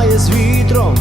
немає з вітром,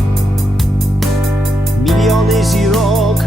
мільйони зірок,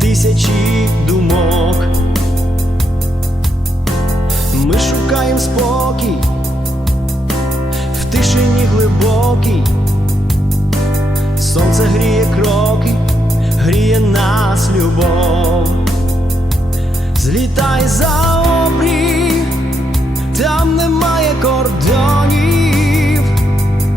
тисячі думок. Ми шукаємо спокій в тишині глибокій. Сонце гріє кроки, гріє нас любов. Злітай за обрій,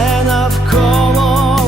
усе навколо.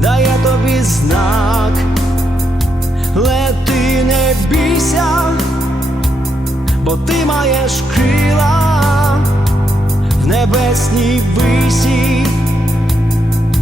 Дає тобі знак, лети, не бійся, бо ти маєш крила в небесній висі.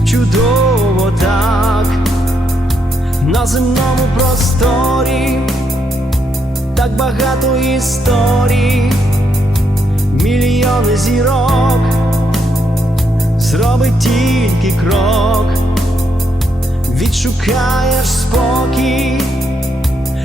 Чудово так. На земному просторі, так багато історій, мільйони зірок, зроби тільки крок, відшукаєш спокій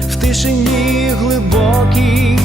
в тишині глибокій,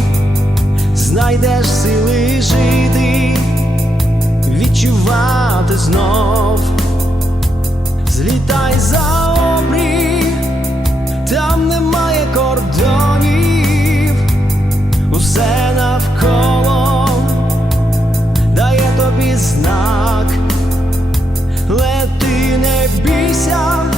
знайдеш сили жити, відчувати знов. Злітай за обрій, там немає кордонів, усе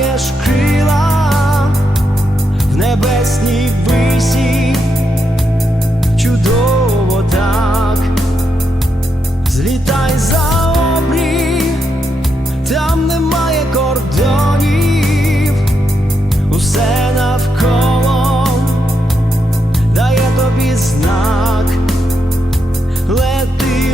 маєш крила в небесній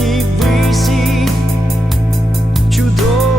сьогодні висів чудово.